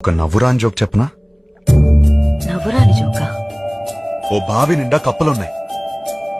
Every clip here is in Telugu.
ఒక నవ్వురాని జోక్ చెప్పనా? నవ్వురాని జోక? ఓ బావి నిండా కప్పలున్నాయి.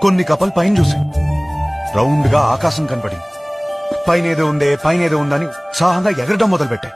కొన్ని కప్పలు పైన చూసి. రౌండ్గా ఆకాశం కనపడింది. పైన ఏదో ఉందే పైన ఏదో ఉందని ఉత్సాహంగా ఎగరడం మొదలుపెట్టాయి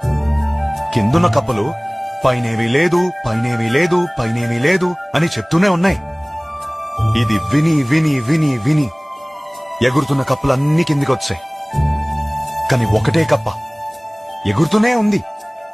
కిందున్న కప్పలు పైనేమీ లేదు పైనేమీ లేదు పైనేమీ లేదు అని చెప్తూనే ఉన్నాయి. ఇది విని విని విని విని ఎగురుతున్న కప్పలన్నీ కిందికి వచ్చాయి కానీ ఒకటే కప్ప ఎగురుతూనే ఉంది.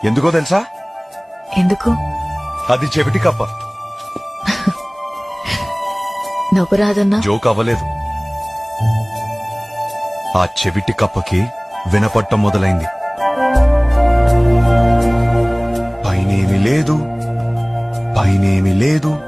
ఎందుకో తెలుసా? ఎందుకు? అది చెవిటి కప్ప. నవ్వు రాదన్నా జోక్ అవ్వలేదు. ఆ చెవిటి కప్పకి వినపట్టం మొదలైంది. పైనేమి లేదు పైనేమి లేదు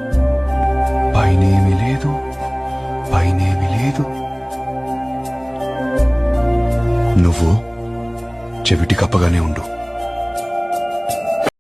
పైనేమి లేదు పైనేమి లేదు. నువ్వు చెవిటి కప్పగానే ఉండు.